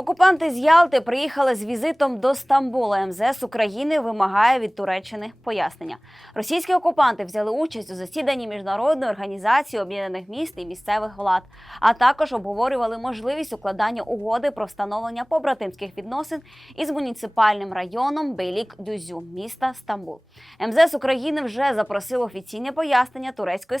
Окупанти з Ялти приїхали з візитом до Стамбула. МЗС України вимагає від Туреччини пояснення. Російські окупанти взяли участь у засіданні міжнародної організації об'єднаних міст і місцевих влад, а також обговорювали можливість укладання угоди про встановлення побратимських відносин із муніципальним районом Бейлік-Дюзю міста Стамбул. МЗС України вже запросило офіційне пояснення турецької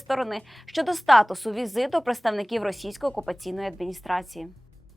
сторони щодо статусу візиту представників російської окупаційної адміністрації.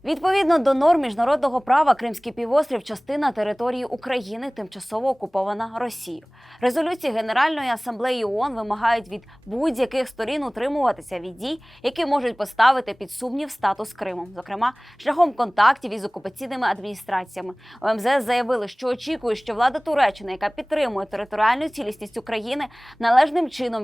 Відповідно до норм міжнародного права, Кримський півострів частина території України, тимчасово окупована Росією. Резолюції Генеральної асамблеї ООН вимагають від будь-яких сторін утримуватися від дій, які можуть поставити під сумнів статус Криму, зокрема шляхом контактів із окупаційними адміністраціями. У МЗС заявили, що очікують, що влада Туреччини, яка підтримує територіальну цілісність України, належним чином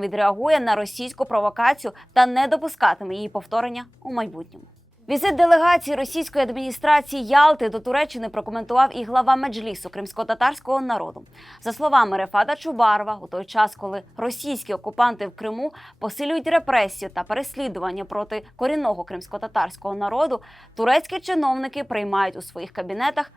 відреагує на російську провокацію та не допускатиме її повторення у майбутньому. Візит делегації російської адміністрації Ялти до Туреччини прокоментував і глава меджлісу кримсько-татарського народу. За словами Рефата Чубарова, у той час, коли російські окупанти в Криму посилюють репресію та переслідування проти корінного кримсько-татарського народу, турецькі чиновники приймають у своїх кабінетах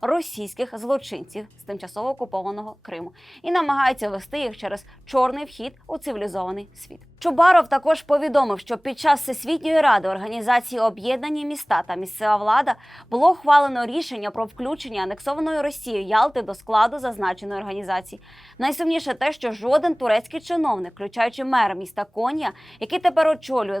російських злочинців з тимчасово окупованого Криму і намагаються вести їх через чорний вхід у цивілізований світ. Чубаров також повідомив, що під час всесвітньої ради організації Об'єднані міста та місцева влада було ухвалено рішення про включення анексованої Росією Ялти до складу зазначеної організації. Найсумніше те, що жоден турецький чиновник, включаючи мера міста Конія, який тепер очолює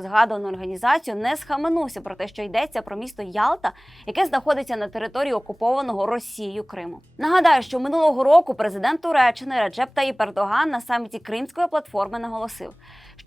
згадану організацію, не схаменувся про те, що йдеться про місто Ялта, яке знаходиться на території окупованого Росією Криму. Нагадаю, що минулого року президент Туреччини Реджеп Таїп Ердоган на саміті Кримської платформи наголосив,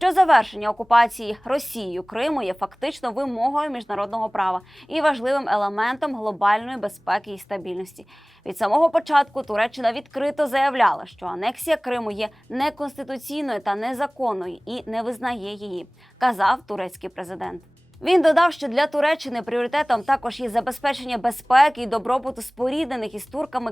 що завершення окупації Росією Криму є фактично вимогою міжнародного права і важливим елементом глобальної безпеки і стабільності. Від самого початку Туреччина відкрито заявляла, що анексія Криму є неконституційною та незаконною і не визнає її, казав турецький президент. Він додав, що для Туреччини пріоритетом також є забезпечення безпеки і добробуту споріднених із турками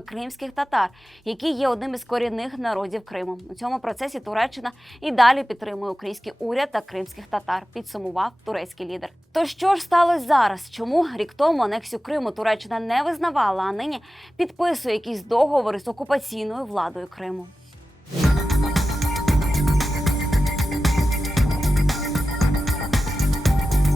кримських татар, які є одним із корінних народів Криму. У цьому процесі Туреччина і далі підтримує український уряд та кримських татар. Підсумував турецький лідер. То що ж сталося зараз? Чому рік тому анексію Криму Туреччина не визнавала, а нині підписує якісь договори з окупаційною владою Криму?